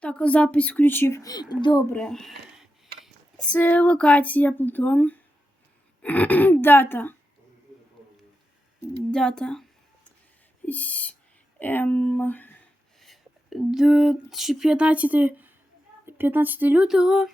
Так, запис включив. Добре. Це локація Плутон. Дата. Дата. Ем, 15, 15 лютого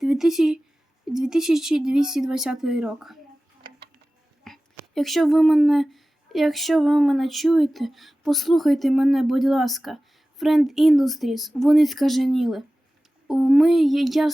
2000, 2220 рік. Якщо ви мене, якщо ви мене чуєте, послухайте мене, будь ласка. Friend Industries, вони скаженіли. Ми, я,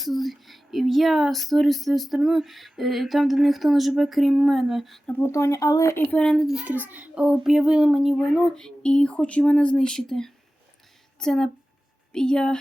я, створив свою страну, там, де ніхто не живе, крім мене, на Плутоні, але і Friend Industries об'явили мені війну і хочуть мене знищити. Це на я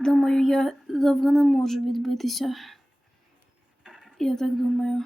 думаю, я довго не можу відбитися. Я так думаю.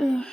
Так.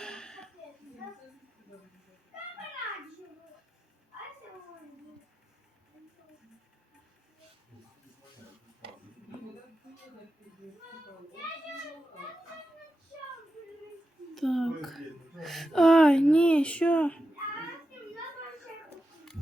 А, ні, що?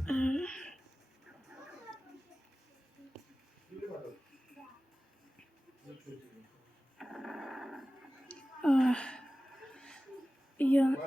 Е. А, я...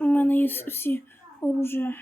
У мене є всі оружия.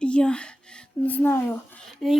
Я не. Знаю.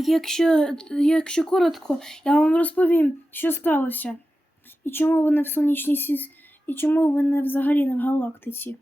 Якщо, якщо коротко, я вам розповім, що сталося. І чому ви не в сонячній сіс... і чому ви не взагалі не в галактиці.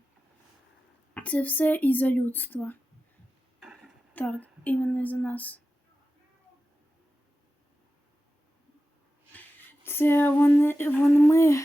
Це все із-за людства. Так, іменно за нас. Це вони, вони ми,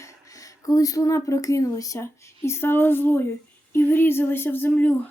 колись луна прокинулася і стала злою, і врізалася в землю.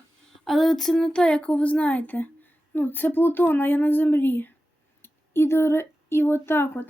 Але це не та, яку ви знаєте. Ну, це Плутон, а я на землі. І до і отак от.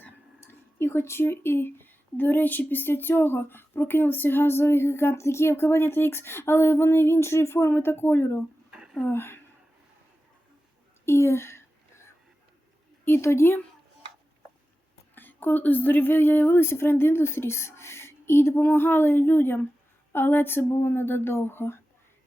І хоч і, до речі, після цього прокинувся газовий гігант, такий як планета Ікс, але вони в іншої форми та кольору. Ах. І, і тоді з'явилися Friend Industries і допомагали людям, але це було недодовго.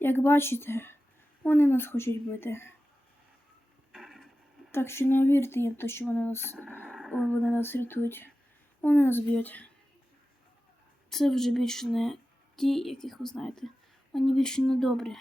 Як бачите, вони нас хочуть бити. Так що не вірте їм, то що вони нас, вони нас рятують. Вони нас б'ють. Це вже більше не ті, яких ви знаєте. Вони більше не добрі.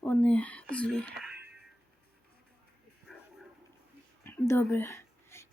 Вони злі. Добре.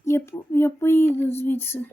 Я, я поїду звідси.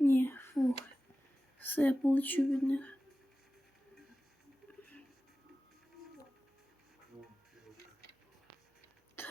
Ні, фух. Все, я полечу від них.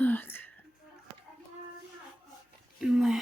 Так. Ми.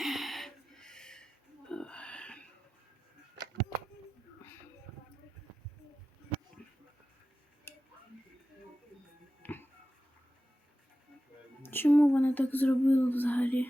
Чому вони так зробили взагалі?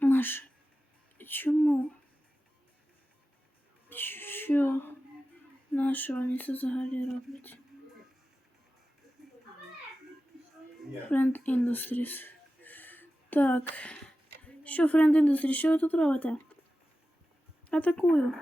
Маш, чому? Що? Нащо вони це взагалі роблять? Friend Industries. Так. Що Friend Industries? Що ви тут робите? Атакую.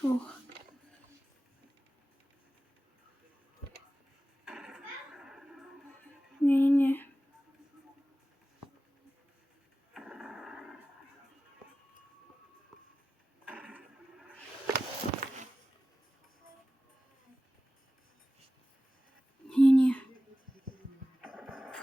Фух.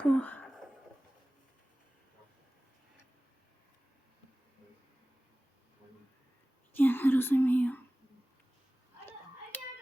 шафу. Я не розумію,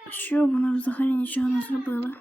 що вона взагалі нічого не зробила.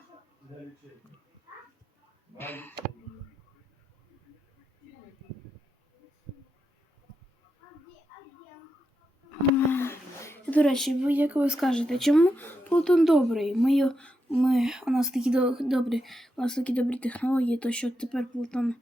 До речі, ви як ви скажете, чому Плутон добрий? Ми його ми, у нас такі до- добрі, у нас такі добрі технології, то що тепер Плутон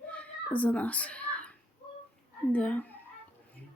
за нас. Да.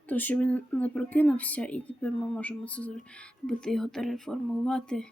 То, що він не прокинувся, і тепер ми можемо це зробити, його терраформувати.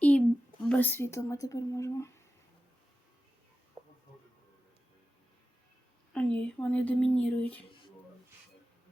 І без світла ми тепер можемо. А ні, вони домінірують.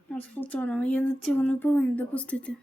А з Плутоном. Я цього не повинен допустити.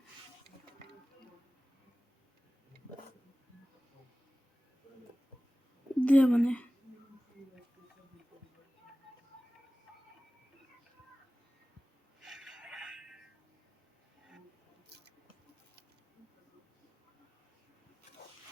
Де вони?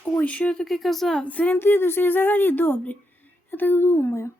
Ой, що я таке казав? Серентидиси взагалі добрі. Я так думаю.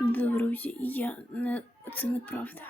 Друзі, я не це неправда.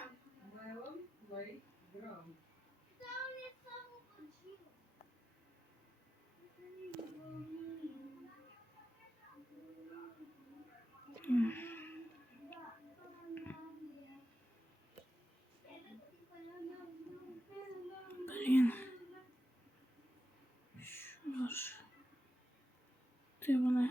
Де вони?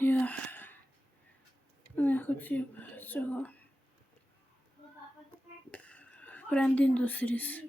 Я не хотів цього. Бренд Industries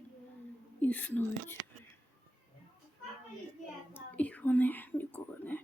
існують. І вони ніколи не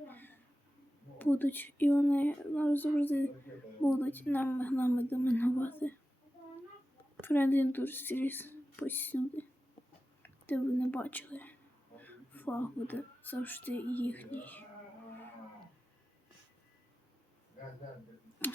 будуть. І вони завжди будуть нам нами домінувати. Бренд Industries посюди. Де ви не бачили. Флаг буде завжди їхній.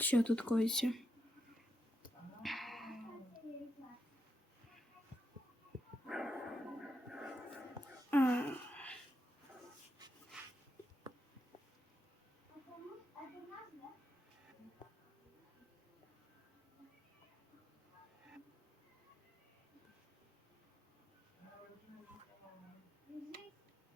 Що тут коїться? А.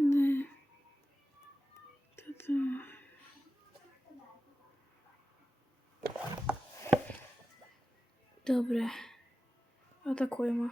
Да. Та-та. Добре. Атакуємо.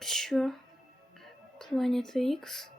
Що? Планета Х?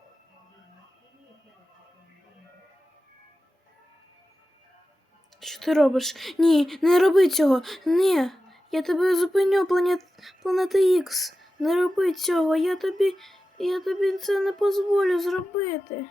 Що ти робиш? Ні, не роби цього. Ні. Я тебе зупиню, планет... планета Х. Не роби цього. Я тобі. Я тобі це не дозволю зробити.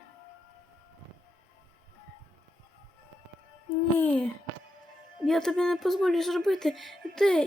Ні. Я тобі не дозволю зробити.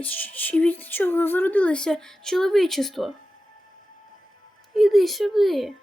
Щ- Від чого зародилося чоловічество? Іди сюди.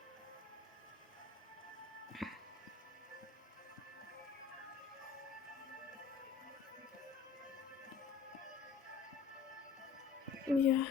Я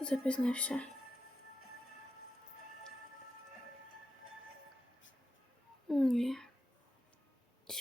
запізнився.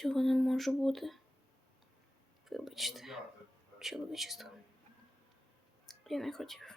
Цього не може бути. Вибачте, чоловічество. Я не хотів.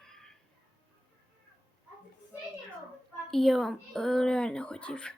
Я вам е, реально хотів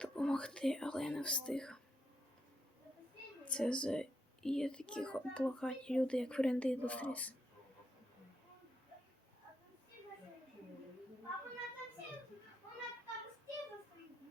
допомогти, але я не встиг. Це з є такі плакаті люди, як Френди Індустріс.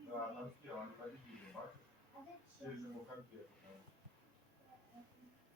Да, она успела, они победили, бачишь? Через ему конфету. там. О,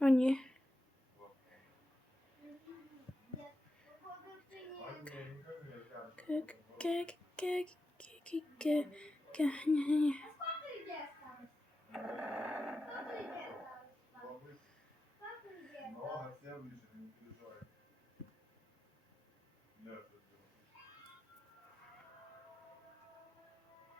O nie.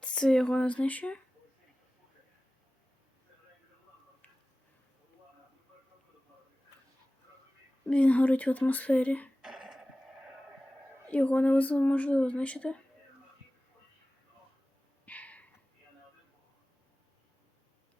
Це його не знищує? Він горить в атмосфері. Його неможливо знищити.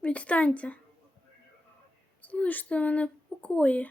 Відстаньте. Слышите мене в покої.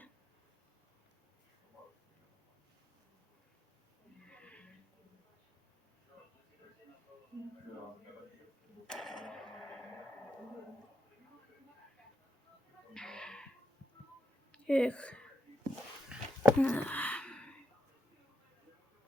Ех.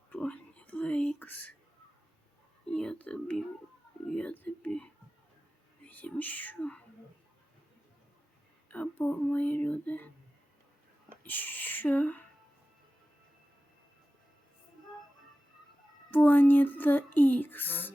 Планета Ікс. Я тобі, я тобі відімщу. Або мої люди. Що? Планета Ікс.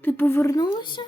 Ти повернулася?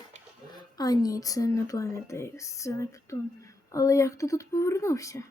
А ні, це не планета Ікс, це Нептун. Але як ти тут повернувся?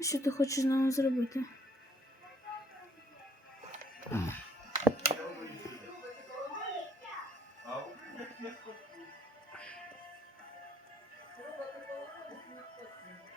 Що ти хочеш з нами зробити?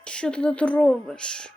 Що ти тут робиш?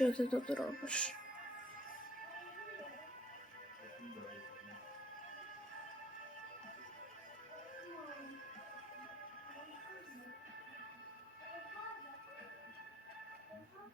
Що ти тут робиш?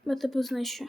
Я тебе знищу.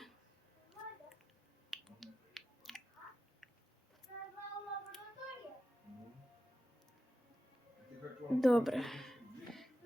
Добре.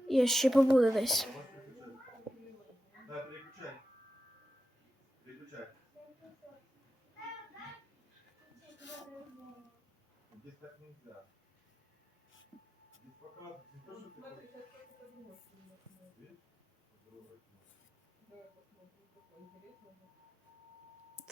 Я ще побуду десь.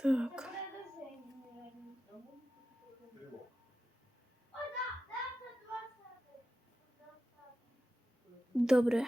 Так. Добре.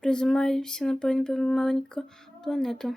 Приземаємося на маленьку планету.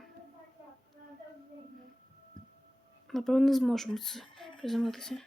Напевно, зможемо це приземлитися.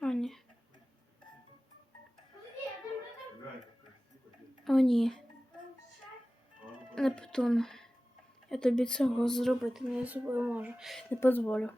А, ні. О, ні. Нептун. Я тобі цього зробити не зможу. Не дозволю.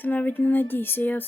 Ти навіть не надійся, я...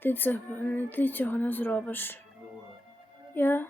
ти, це... ти цього не зробиш. Я.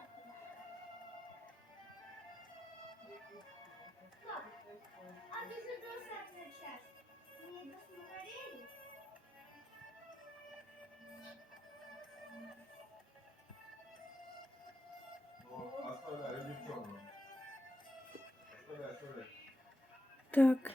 Так.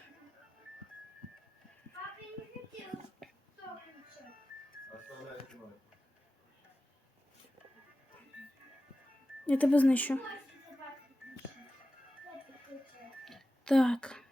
Я тебе знищу. Так.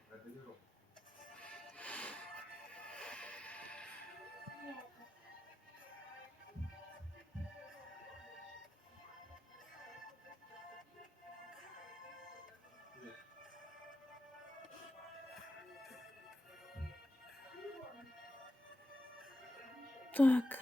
Так.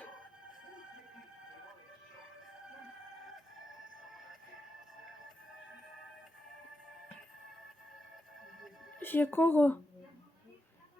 З якого?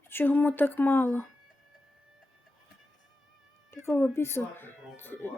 Чому так мало? Якого біса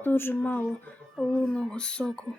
дуже мало лунного соку?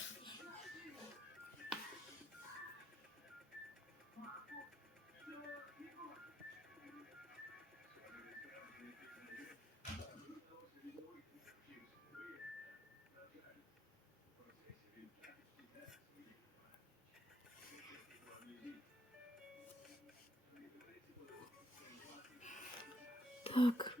Так.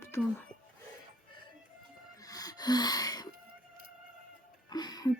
Нептун.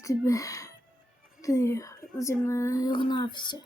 Тебе. Ти зі мною гнався.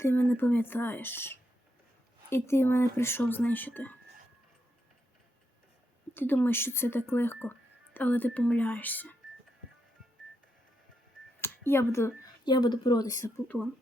Ти мене пам'ятаєш. І ти мене прийшов знищити. Ти думаєш, що це так легко, але ти помиляєшся. Я буду, я буду боротися за Плутон.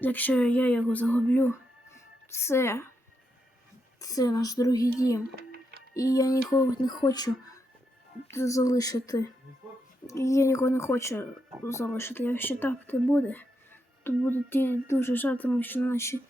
Якщо я його загублю, це, це наш другий дім. І я нікого не хочу залишити. Я нікого не хочу залишити. Якщо так не буде, то буде дуже жаль, тому що наші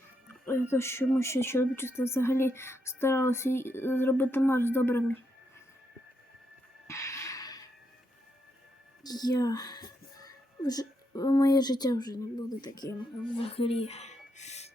е, то, що ми ще чоловічество взагалі старалися й зробити Марс добрими. Я вже моє життя вже не буде таким взагалі.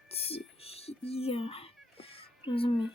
Ці- Я розумію.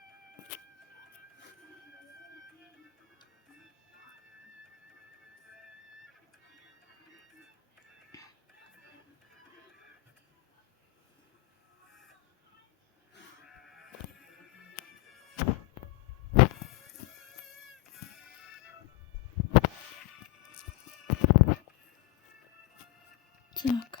Так.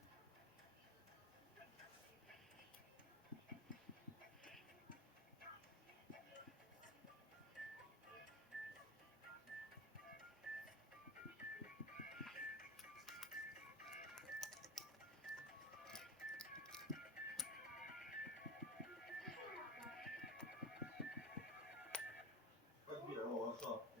Поделала шапку.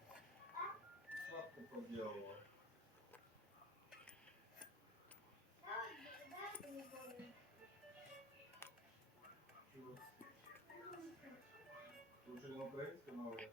Шапку поделала. Ты уже на украинском говоришь?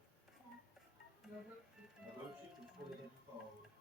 Надо Надо учиться, в школе не стало.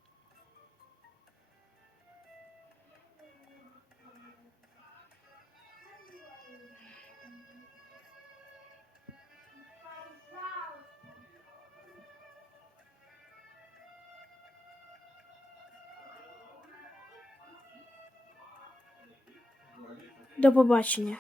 До побачення.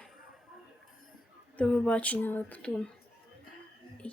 До побачення, Лептун.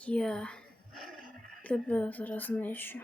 Я тебе зараз знищу.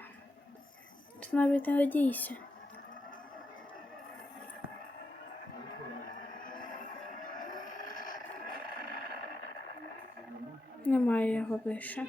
Ти навіть не надійся. Немає його більше.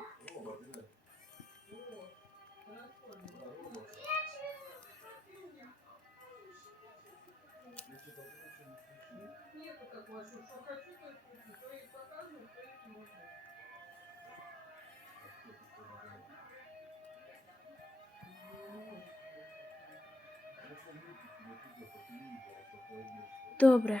Добре.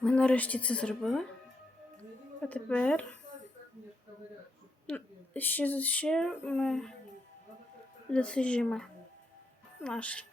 Ми нарешті це зробили. А тепер ще, ще ми досижимо наш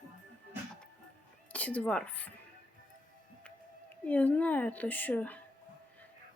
Тідварф. Я знаю, то що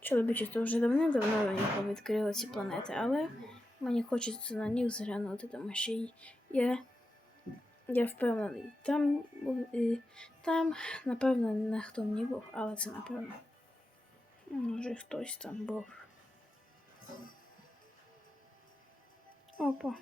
чоловічество вже давним-давно відкрило ці планети, але мені хочеться на них зглянути, тому що я Я впевнений, там, е, там, напевно, ніхто не був, але це напевно. Може, хтось там був. Опа.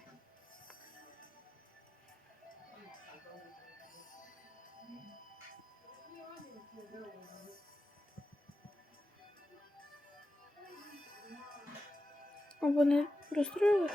А вони розстроїли?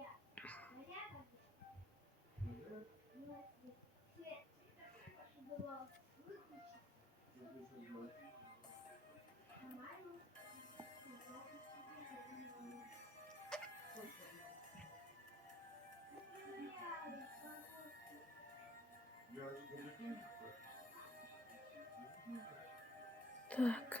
Так.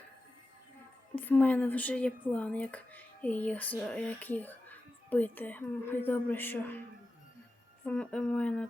В мене вже є план, як їх, як їх вбити. Добре, що в мене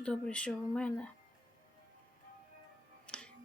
добре, що в мене.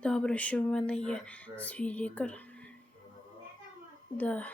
Добре, що в мене є свій лікар. Да.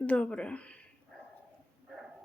Добре.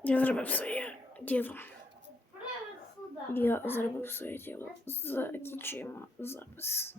Я зробив своє діло. Я зробив своє діло. Закінчуємо запис.